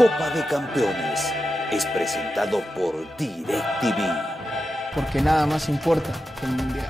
Copa de Campeones, es presentado por DirecTV. Porque nada más importa que el mundial.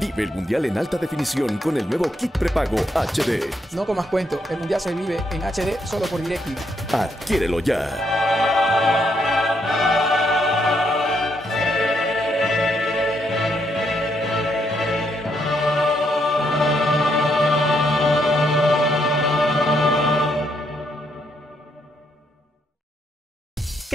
Vive el Mundial en alta definición con el nuevo kit prepago HD. No comas cuento, el mundial se vive en HD solo por DirecTV. Adquiérelo ya.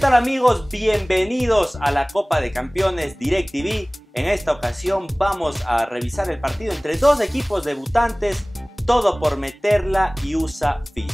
Tal amigos? Bienvenidos a la Copa de Campeones DirecTV. En esta ocasión vamos a revisar el partido entre dos equipos debutantes, todo por meterla y usa Fish.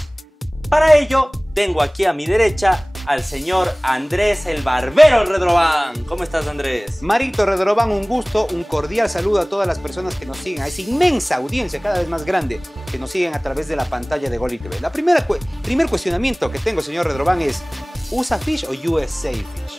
Para ello, tengo aquí a mi derecha al señor Andrés el Barbero Redroban. ¿Cómo estás Andrés? Marito Redroban, un gusto, un cordial saludo a todas las personas que nos siguen, a esa inmensa audiencia cada vez más grande que nos siguen a través de la pantalla de Goli TV. La primer cuestionamiento que tengo, señor Redroban, es ¿Usa fish o USA fish?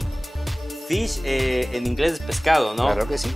Fish eh, en inglés es pescado, ¿no? Claro que sí.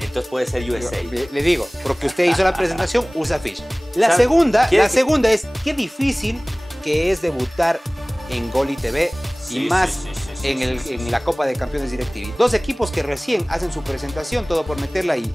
Entonces puede ser USA. Le digo, porque usted hizo la presentación, usa fish. La segunda, la segunda es qué difícil que es debutar en Goli TV y más en, la Copa de Campeones DirecTV. Dos equipos que recién hacen su presentación, todo por meterla y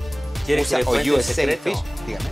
usa o USA Fish. Dígame.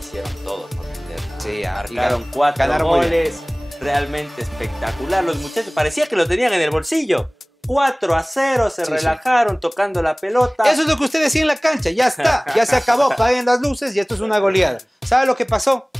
Hicieron todo por meterla. Sí, marcaron cuatro goles realmente espectacular. Los muchachos parecía que lo tenían en el bolsillo. 4 a 0, se relajaron tocando la pelota. Eso es lo que usted decía en la cancha, ya está, ya se acabó, paguen las luces y esto es una goleada. ¿Sabe lo que pasó?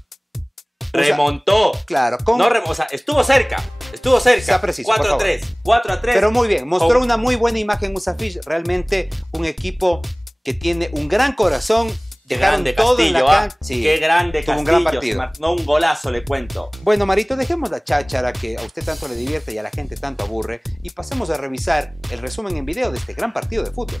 Remontó. claro, no o sea, estuvo cerca, estuvo cerca. 4 a 3, 4 a 3. Pero muy bien, mostró una muy buena imagen Usafish, realmente un equipo que tiene un gran corazón Dejaron grande Castillo, ¿ah? Qué grande Castillo. un gran partido. No un golazo, le cuento. Bueno, Marito, dejemos la cháchara que a usted tanto le divierte y a la gente tanto aburre y pasemos a revisar el resumen en video de este gran partido de fútbol.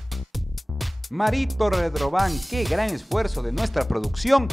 Marito Redroban, qué gran esfuerzo de nuestra producción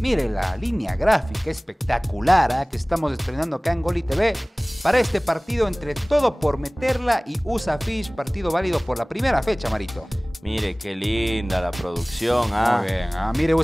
Mire la línea gráfica espectacular ¿ah? que estamos estrenando acá en Goli TV para este partido entre todo por meterla y USA Fish, partido válido por la primera fecha, Marito. Mire qué linda la producción, ¿ah? Muy bien, ¿ah? Mire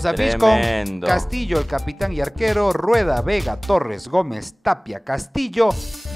Castillo, el capitán y arquero, Rueda, Vega, Torres, Gómez, Tapia, Castillo,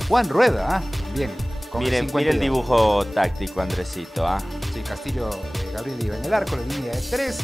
Juan Rueda, ¿ah? Bien. Mire el dibujo táctico, Andresito, ¿ah? Sí, Castillo, eh, Gabriel iba en el arco, la línea de tres,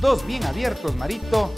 dos bien abiertos, Marito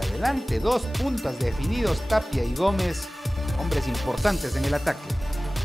adelante. Dos puntas definidos, Tapia y Gómez, hombres importantes en el ataque.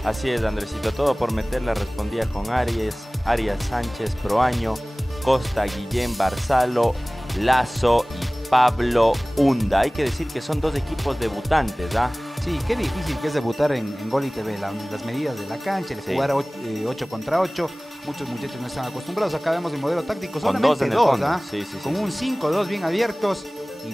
Así es, Andresito, todo por meterla respondía con Arias, Arias Sánchez, Proaño, Costa, Guillén, Barzalo, Lazo y Pablo Hunda. Hay que decir que son dos equipos debutantes, ¿ah? Sí, qué difícil que es debutar en, en Gol TV. las medidas de la cancha, el jugar 8 eh, contra 8. Muchos muchachos no están acostumbrados. Acá vemos el modelo táctico solamente dos, ¿ah? Con un 5-2 bien abiertos y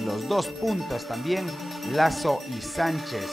los dos puntas también, Lazo y Sánchez,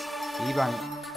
iban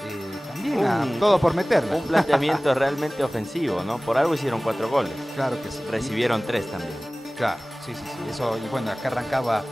eh, también a todo por meterla. Un planteamiento realmente ofensivo, ¿no? Por algo hicieron cuatro goles. Claro que sí. Recibieron tres también. Claro, sí, sí, sí. Eso, y bueno, acá arrancaba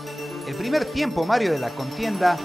el primer tiempo, Mario, de la contienda.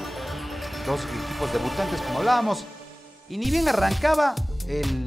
Dos equipos debutantes, como hablábamos. Y ni bien arrancaba el,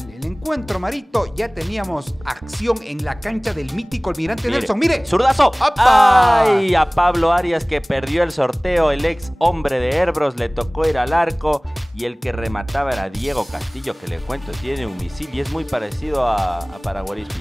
encuentro, Marito, ya teníamos acción en la cancha del mítico almirante Nelson. Mire, zurdazo. Ay, a Pablo Arias que perdió el sorteo, el ex hombre de Herbros, le tocó ir al arco y el que remataba era Diego Castillo, que le cuento, tiene un misil y es muy parecido a, a Paraguay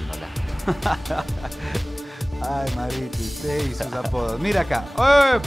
Ay, Marito, usted y sus apodos. Mira acá.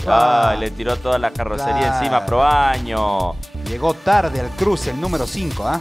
Ay, le tiró toda la carrocería encima, Proaño. Llegó tarde al cruce el número 5, ¿ah?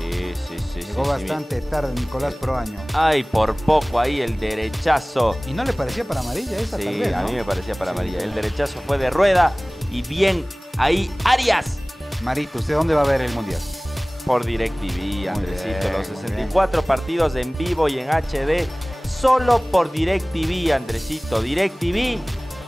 Sí, sí, sí. Llegó bastante tarde Nicolás Proaño. Ay, por poco ahí el derechazo. ¿Y no le parecía para amarilla esa sí, a mí me parecía para amarilla. El derechazo fue de rueda y bien ahí Arias. Marito, ¿usted dónde va a ver el Mundial? Por DirecTV, Andresito. los 64 partidos en vivo y en HD solo por DirecTV, Andresito. DirecTV.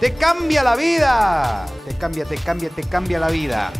Te cambia la vida. Te cambia, te cambia, te cambia la vida.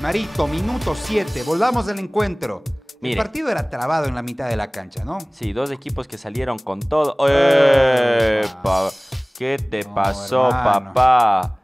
Marito, minuto 7. Volvamos al encuentro. El partido era trabado en la mitad de la cancha, ¿no? Sí, dos equipos que salieron con todo. ¡Epa! ¿Qué te pasó, papá?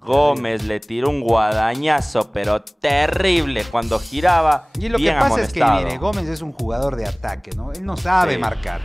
Gómez le tiró un guadañazo, pero terrible cuando giraba. Y lo que pasa es que, mire, Gómez es un jugador de ataque, ¿no? Él no sabe marcar.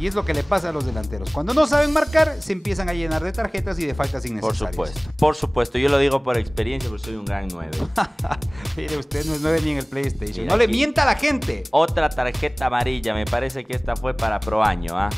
Y es lo que le pasa a los delanteros. Cuando no saben marcar, se empiezan a llenar de tarjetas y de faltas innecesarias. Por supuesto, por supuesto. Yo lo digo por experiencia, porque soy un gran 9. Mire, usted no es 9 ni en el PlayStation. no le mienta a la gente. Otra tarjeta amarilla, me parece que esta fue para Proaño, ¿ah?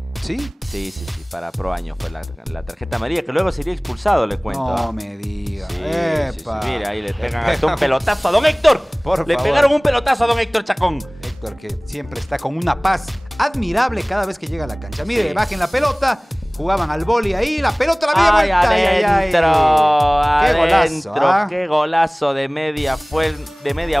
¿Sí? Sí, sí, sí, para Proaño fue la, tarjeta amarilla, que luego sería expulsado, le cuento. No ¿ah? me diga. Sí, sí, Mira, ahí le pegan hasta un pelotazo a don Héctor. Por le pegaron un pelotazo a don Héctor Chacón. Héctor, que siempre está con una paz admirable cada vez que llega a la cancha. Mire, bajen la pelota, jugaban al boli ahí, la pelota la media vuelta. Adentro, qué golazo, ¿ah? qué golazo de media fue de media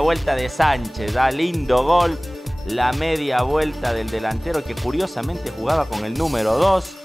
vuelta de Sánchez, da lindo gol. La media vuelta del delantero que curiosamente jugaba con el número 2.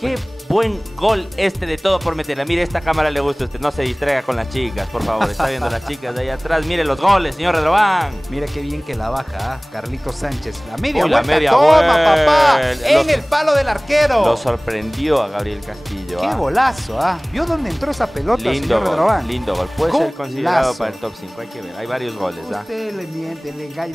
Qué buen gol este de todo por meterla. Mire, esta cámara le gusta a usted. No se distraiga con las chicas, por favor. Está viendo las chicas de ahí atrás. Mire los goles, señor Redrobán. Mire qué bien que la baja, ¿ah? Carlitos Sánchez. La media vuelta. La media Toma, papá. En el palo del arquero. Lo sorprendió a Gabriel Castillo. Qué ¿ah? golazo, ¿ah? ¿Vio dónde entró esa pelota, lindo señor gol, Lindo gol. Puede ser considerado para el top 5. Hay que ver. Hay varios goles, ¿ah? Usted le miente, le engaña,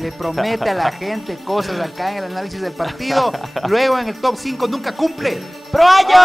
le promete a la gente cosas acá en el análisis del partido. Luego en el top 5 nunca cumple. ¡Proaño!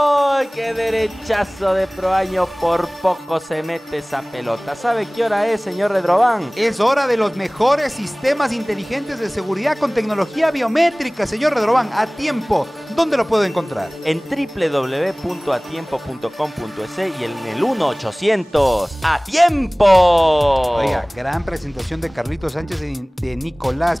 ¡Qué derechazo de Proaño! Por poco se mete esa pelota. ¿Sabe qué hora es, señor Redrobán? Es hora de los mejores sistemas inteligentes de seguridad con tecnología biométrica, señor Redrobán. A tiempo. ¿Dónde lo puedo encontrar? En www.atiempo.com.es y en el 1800 ¡A tiempo! Oiga, gran presentación de Carlitos Sánchez y de Nicolás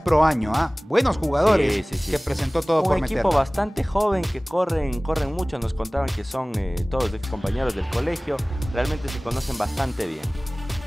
Proaño. ¿ah? Buenos jugadores que presentó todo por meter. Un equipo bastante joven que corren, corren mucho. Nos contaban que son eh, todos ex compañeros del colegio. Realmente se conocen bastante bien.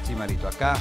Sí, Marito, acá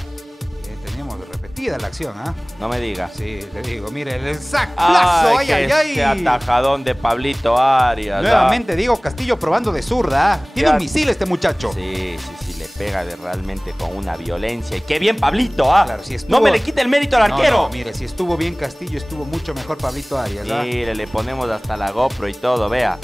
tenemos la acción, ¿ah? No me diga. Sí, le digo, mire, el sacazo, ay, ay, atajadón de Pablito Arias. Nuevamente digo, Castillo probando de zurda. ¿ah? Tiene un misil este muchacho. Sí, sí, sí, le pega de realmente con una violencia. Y qué bien Pablito, ¿ah? Claro, si estuvo... No me le quite el mérito al arquero. mire, si estuvo bien Castillo, estuvo mucho mejor Pablito Arias, ¿ah? Mire, le ponemos hasta la GoPro y todo, vea.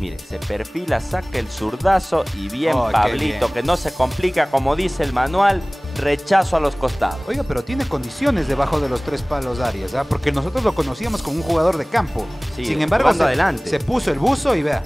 Mire, se perfila, saca el zurdazo y bien Pablito, que no se complica como dice el manual, rechazo a los costados. Oiga, pero tiene condiciones debajo de los tres palos Arias, ¿ah? porque nosotros lo conocíamos como un jugador de campo. Sin embargo, se, adelante. se puso el buzo y vea,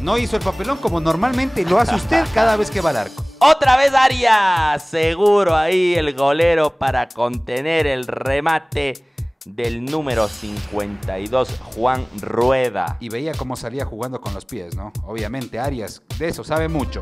no hizo el papelón como normalmente lo hace usted cada vez que va al arco. Otra vez Arias, seguro ahí el golero para contener el remate del número 52, Juan Rueda. Y veía cómo salía jugando con los pies, ¿no? Obviamente, Arias de eso sabe mucho.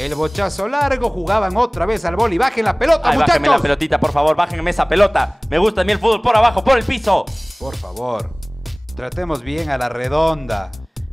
El bochazo largo, jugaban otra vez al boli. Bajen la pelota, Ay, muchachos. Bájenme la pelotita, por favor, bájenme esa pelota. Me gusta a mí el fútbol por abajo, por el piso. Por favor, tratemos bien a la redonda.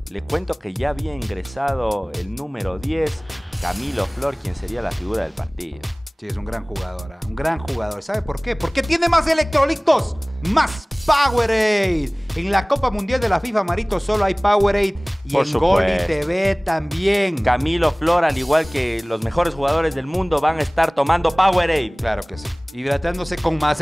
Le cuento que ya había ingresado el número 10, Camilo Flor, quien sería la figura del partido. Sí, es un gran jugador, ¿ah? un gran jugador. ¿Sabe por qué? Porque tiene más electrolitos, más Powerade. En la Copa Mundial de la FIFA, Marito, solo hay Powerade y por en Goli TV también. Camilo Flor, al igual que los mejores jugadores del mundo, van a estar tomando Powerade. Claro que sí. Hidratándose con más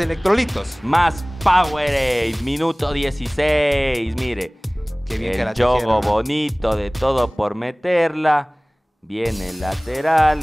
electrolitos. Más Powerade. Minuto 16, mire. Qué bien el que la bonito de todo por meterla. Viene el lateral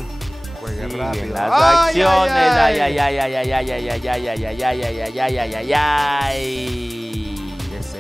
las acciones. Ay, ay, ay, ay, ay, ay, ay, ay, ay, ay, ay, ay, ay, ay, ay, ay, ay.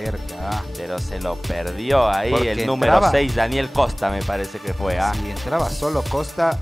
Cerca. Pero se lo perdió ahí el número 6, Daniel Costa, me parece que fue. ¿ah? Si entraba solo Costa.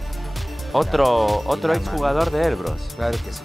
Otro, otro exjugador de Elbros. Claro que sí.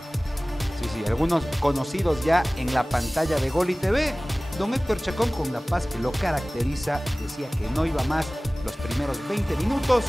Sí, sí, algunos conocidos ya en la pantalla de Goli TV. Don Héctor Chacón, con la paz que lo caracteriza, decía que no iba más los primeros 20 minutos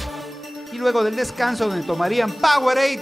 y luego del descanso donde tomarían Powerade,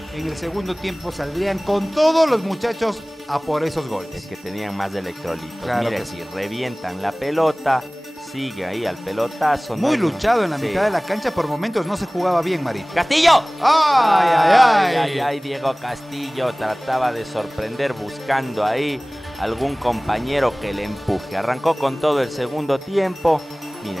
en el segundo tiempo saldrían con todos los muchachos a por esos goles. Es que tenían más de electrolitos. Mire, si revientan la pelota, sigue ahí al pelotazo. Muy luchado en la mitad de la cancha, por momentos no se jugaba bien, Marito. ¡Castillo! ¡Ay, ay, ay! ¡Ay, ay, Diego Castillo trataba de sorprender buscando ahí algún compañero que le empuje. Arrancó con todo el segundo tiempo. Mire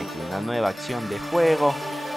aquí una nueva acción de juego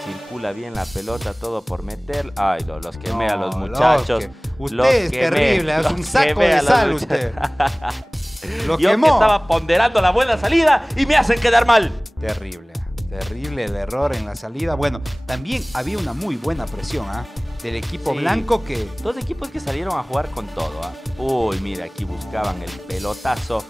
circula bien la pelota, todo por meter. Ay, los, quemé a los muchachos. usted es terrible, es un saco de sal usted. Lo Yo quemó. que estaba ponderando la buena salida y me hacen quedar mal. Terrible, terrible el error en la salida. Bueno, también había una muy buena presión ¿ah? del equipo blanco que... Dos equipos que salieron a jugar con todo. ¿ah? Uy, mira, aquí buscaban el pelotazo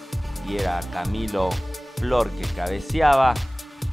y era Camilo Flor que cabeceaba,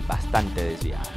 bastante desviado.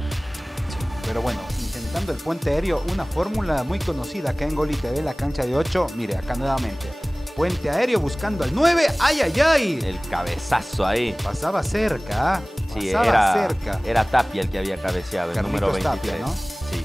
Pero bueno, intentando el puente aéreo, una fórmula muy conocida acá en Gol TV, la cancha de 8. Mire, acá nuevamente. Puente aéreo buscando al 9. ¡Ay, ay, ay! El cabezazo ahí. Pasaba cerca. ¿ah? Sí, era, cerca. Era Tapia el que había cabeceado, el número 23. Tapia, ¿no? Sí.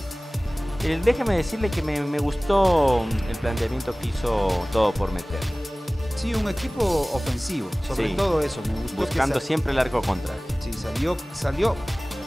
Eh, déjeme decirle que me, gustó el planteamiento que hizo todo por meter. Sí, un equipo ofensivo, sobre todo eso. Me gustó Buscando siempre el arco contrario. Sí, salió, salió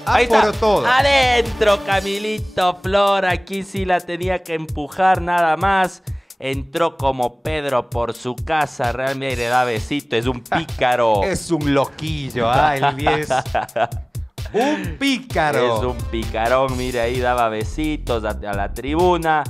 Ahí por todo. Adentro, Camilito Flor. Aquí sí la tenía que empujar nada más. Entró como Pedro por su casa. Realmente le da besito. Es un pícaro. es un loquillo, ah, el un pícaro. Es un picarón. Mire, ahí daba besitos a la tribuna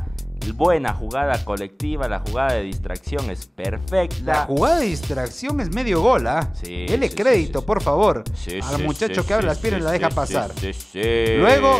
buena jugada colectiva, la jugada de distracción es perfecta. La jugada de distracción es medio gol, ¿ah? Sí, Dele crédito, por favor. al muchacho que abre las piernas y la deja pasar. Luego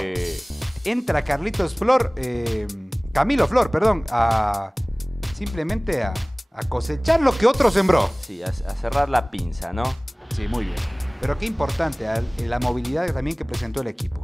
entra Carlitos Flor, eh, Camilo Flor, perdón, a simplemente a, cosechar lo que otro sembró. Sí, a, cerrar la pinza, ¿no? Sí, muy bien. Pero qué importante, la movilidad también que presentó el equipo.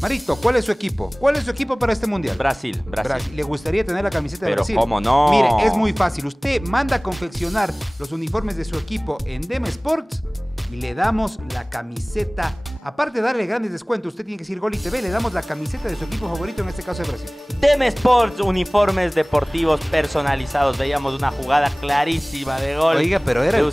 Marito, ¿cuál es su equipo? ¿Cuál es su equipo para este mundial? Brasil, Brasil. ¿Le gustaría tener la camiseta de Pero Brasil? ¿cómo no? Mire, es muy fácil. Usted manda a confeccionar los uniformes de su equipo en Dem Sports y le damos la camiseta. Aparte de darle grandes descuentos, usted tiene que decir Gol y TV, le damos la camiseta de su equipo favorito, en este caso de Brasil. Dem Sports, uniformes deportivos personalizados. Veíamos una jugada clarísima de gol. Oiga, pero era el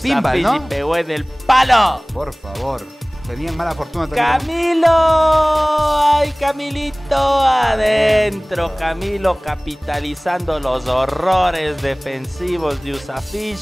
pinball, ¿no? Y pegó en el palo. Por favor tenían mala fortuna Camilo, ay Camilito adentro, Camilo capitalizando los horrores defensivos de Usafish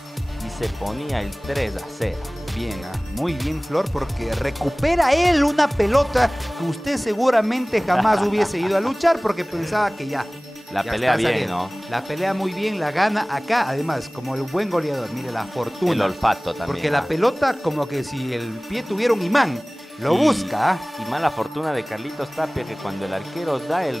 y se ponía el 3 a 0. Bien, ¿ah? muy bien Flor, porque recupera él una pelota que usted seguramente jamás hubiese ido a luchar porque pensaba que ya la pelea bien, ¿no? La pelea muy bien, la gana acá, además, como el buen goleador, mire la fortuna. El olfato también. Porque la ¿ah? pelota, como que si el pie tuviera un imán, lo busca. ¿ah? Y mala fortuna de Carlitos Tapia, que cuando el arquero da el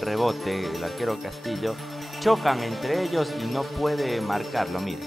rebote, el arquero Castillo, chocan entre ellos y no puede marcarlo, mire.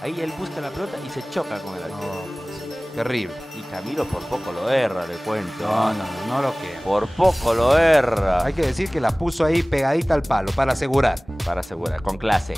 Ahí él busca la pelota y se choca con el arquero. Pues Terrible. Y Camilo por poco lo erra, le cuento. No, no, no, lo que. Por poco lo erra. Hay que decir que la puso ahí pegadita al palo para asegurar. Para asegurar, con clase.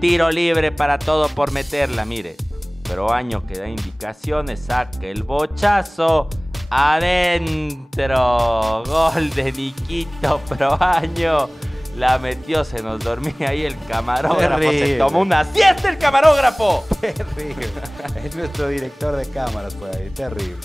Tiro libre para todo por meterla, mire. Pero Año que da indicaciones, saca el bochazo. Adentro. Gol de Niquito Proaño la metió, se nos dormía ahí el camarógrafo. Se tomó una siesta el camarógrafo. Terrible. es nuestro director de cámaras por ahí. Terrible.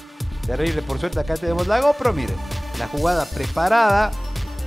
Terrible. Por suerte acá tenemos la GoPro, mire. La jugada preparada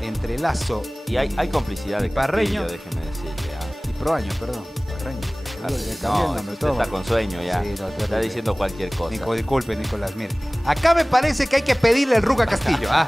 entre Lazo y hay, hay complicidad de Parreño. déjeme decirle. ¿ah? Y Proaño, perdón. Parreño. Ah, no, usted está con sueño ya. está diciendo cualquier cosa. Nico, disculpe, Nicolás. Mire, acá me parece que hay que pedirle el Ruga Castillo. ¿ah?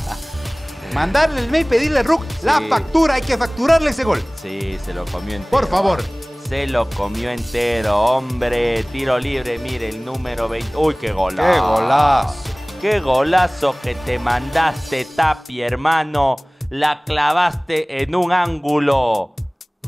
Mandarle el mail, pedirle a Rook la factura, hay que facturarle ese gol. Sí, se lo comió entero. Por favor. Se lo comió entero, hombre. Tiro libre, mire, el número 20. Uy, qué golazo. Qué golazo. Qué golazo que te mandaste, Tapi, hermano. La clavaste en un ángulo.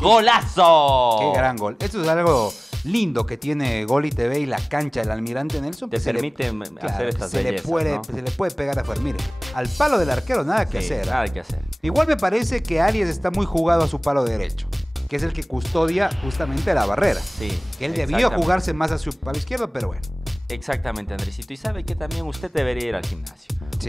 ¡Golazo! Qué gran gol. Esto es algo lindo que tiene Goli TV y la cancha del Almirante Nelson. Te permite hacer estas se le puede, Se le puede pegar afuera. Mire, al palo del arquero nada que hacer. Nada que hacer. Igual me parece que Arias está muy jugado a su palo derecho que es el que custodia justamente la barrera. Sí. Que él debió jugarse más a su palo izquierdo, pero bueno. Exactamente, Andresito. Y sabe que también usted debería ir al gimnasio.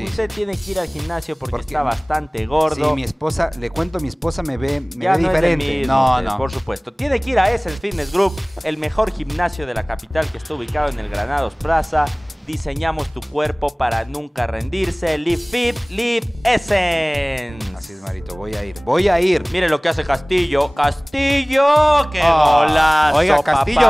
Usted tiene que ir al gimnasio porque, está bastante gordo. Sí, mi esposa, le cuento, mi esposa me ve, me ve diferente. no, no. Por supuesto. Tiene que ir a Essence Fitness Group, el mejor gimnasio de la capital que está ubicado en el Granados Plaza. Diseñamos tu cuerpo para nunca rendirse. Live Fit, Live Essence. Así es, Marito. Voy a ir. Voy a ir. Mire lo que hace Castillo. Castillo. ¡Qué golazo, Oiga, Castillo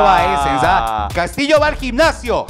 va a Essence, ¿ah? Castillo va al gimnasio.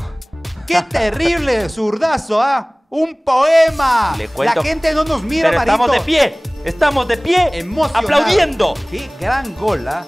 ¡Qué terrible zurdazo, ah! ¡Un poema! La gente no nos mira, Pero estamos de pie. Estamos de pie. Aplaudiendo. ¡Qué gran gol, ah!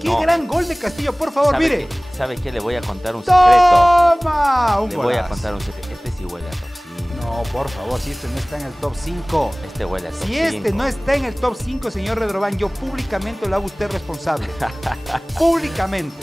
¡Qué gran gol de Castillo! Por favor, mire. ¿Sabe qué? Le voy a contar un secreto. ¡Toma! Un Le voy a contar un secreto. Este sí huele a top 5. No, por favor, si este no está en el top 5. Este huele a top 5. Si este no está en el top 5, señor Redroban, yo públicamente lo hago usted responsable. públicamente.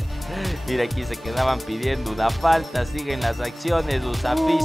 Mira, aquí se quedaban pidiendo una falta, siguen las acciones, Usafish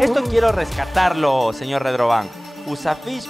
Esto quiero rescatarlo, señor Redroban. Usafish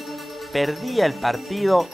perdía el partido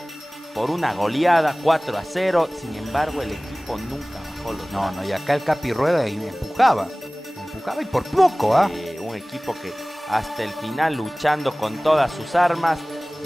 por una goleada 4 a 0, sin embargo el equipo nunca bajó los No, no, y acá el Capi Rueda empujaba, empujaba y por poco, ¿ah? un equipo que hasta el final luchando con todas sus armas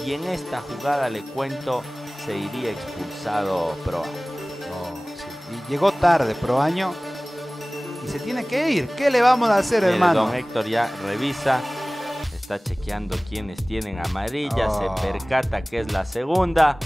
y en esta jugada le cuento se iría expulsado Pro Y llegó tarde Pro Año y se tiene que ir. ¿Qué le vamos a hacer, hermano? Don Héctor ya revisa, está chequeando quiénes tienen amarilla, se oh. percata que es la segunda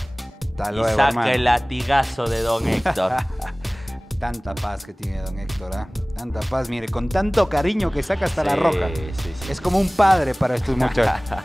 y saca el latigazo de Don Héctor. Tanta paz que tiene Don Héctor, ¿ah? Tanta paz, mire, con tanto cariño que saca hasta la roca. Es como un padre para estos muchachos.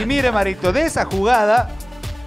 y mire, Marito, de esa jugada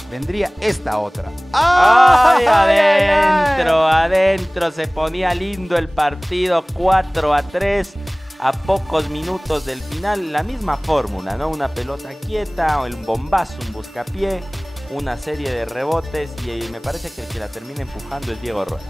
vendría esta otra. ¡Ay, adentro, adentro! Se ponía lindo el partido 4 a 3 a pocos minutos del final. La misma fórmula, ¿no? Una pelota quieta, un bombazo, un buscapié, una serie de rebotes y me parece que el que la termina empujando es Diego Rueda.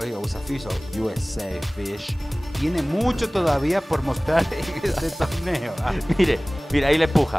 Oiga, Usafish USA Fish tiene mucho todavía por mostrar en este torneo. ¿ah? Mire, mire, ahí le empuja.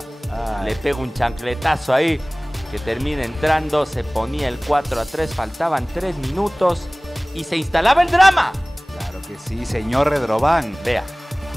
Le pega un chancletazo ahí que termina entrando, se ponía el 4 a 3, faltaban 3 minutos y se instalaba el drama. Claro que sí, señor Redrobán. Vea.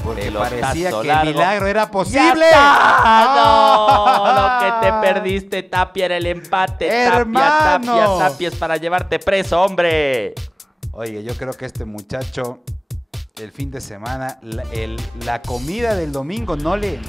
Porque parecía que el milagro era posible. ¡No! Lo que te perdiste, Tapia, era el empate. Tapia, Tapia, Tapia es para llevarte preso, hombre. Oye, yo creo que este muchacho, el fin de semana, la comida del domingo no le,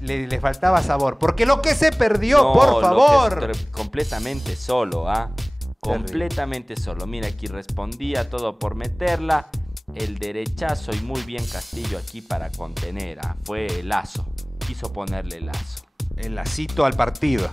le, faltaba sabor. Porque lo que se perdió, por favor. completamente solo, ¿ah? Completamente solo. Mira, aquí respondía todo por meterla. El derechazo y muy bien Castillo aquí para contener. ¿ah? Fue el lazo. Quiso ponerle lazo. El lacito al partido.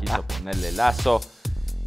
quiso ponerle lazo.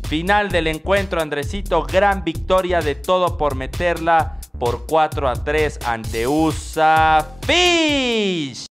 Final del encuentro, Andresito. Gran victoria de todo por meterla por 4 a 3 ante USA Fish.